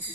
Już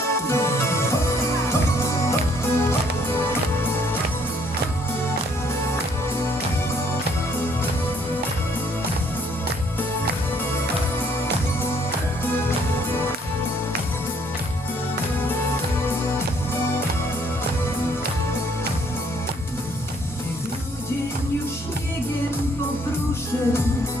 śniegiem popruszył, a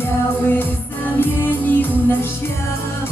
biały zamienił na świat.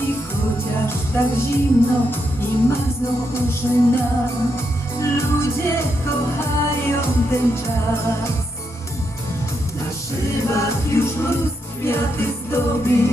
I chociaż tak zimno i marzną uszy nam, ludzie kochają ten czas. Na szybach już mróz kwiaty zdobi,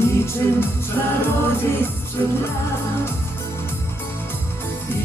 niczym czarodziej sprzed lat.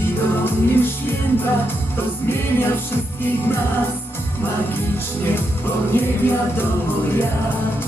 Idą już święta, to zmienia wszystkich nas Magicznie, bo nie wiadomo jak.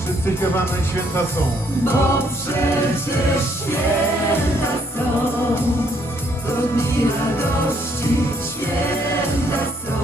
Wszyscy śpiewamy święta są. Bo przecież święta są. To dni radości, święta są.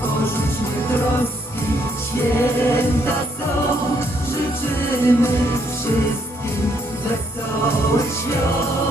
Porzućmy troski, święta są. Życzymy wszystkim wesołych świąt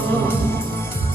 są.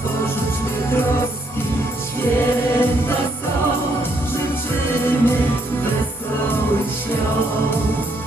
Porzućmy troski, święta są, życzymy wesołych świąt.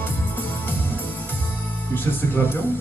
I wszyscy klapią?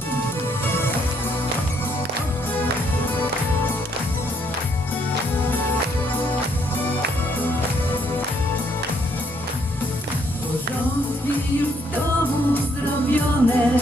Porządki już w domu zrobione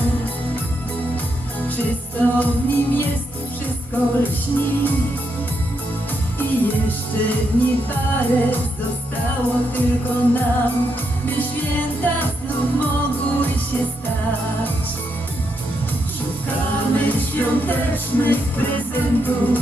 Czysto w nim jest wszystko lśni I jeszcze dni parę zostało tylko nam By święta znów mogły się stać. Szukamy świątecznych prezentów.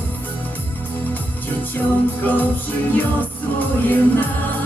Dzieciątko przyniosło je nam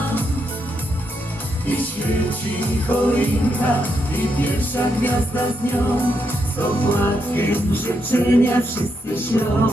i świeci choinka i pierwsza gwiazda z nią. Z opłatkiem życzenia wszyscy śnią.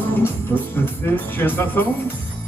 To wszyscy święta są?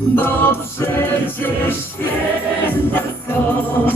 Bo przecież święta są.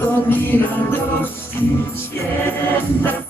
To dni radości święta są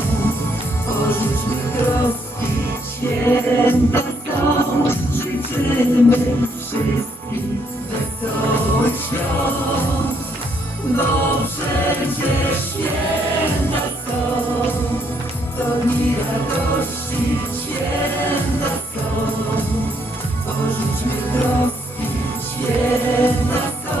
Porzućmy troski, święta są,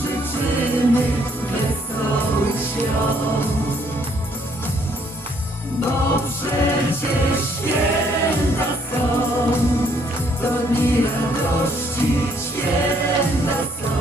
życzymy wesołych świąt. Bo przecież święta są, to dni radości, święta są.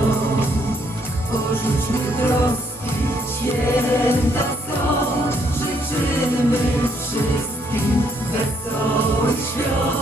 Porzućmy troski, święta są, życzymy wszystkim wesołych świąt.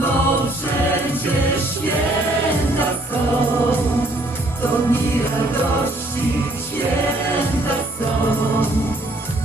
Bo przecież święta są, to dni radości, święta są.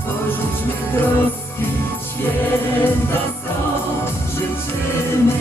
Porzućmy troski, święta są, życzymy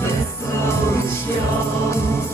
wesołych świąt.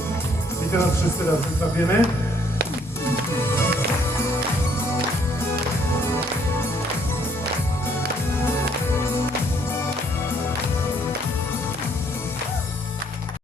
I teraz wszyscy razem klapiemy.